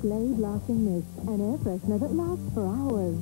Glade Lasting Mist, an air freshener that lasts for hours.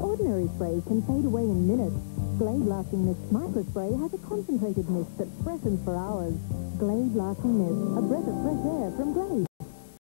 Ordinary sprays can fade away in minutes. Glade Lasting Mist Micro Spray has a concentrated mist that freshens for hours. Glade Lasting Mist, a breath of fresh.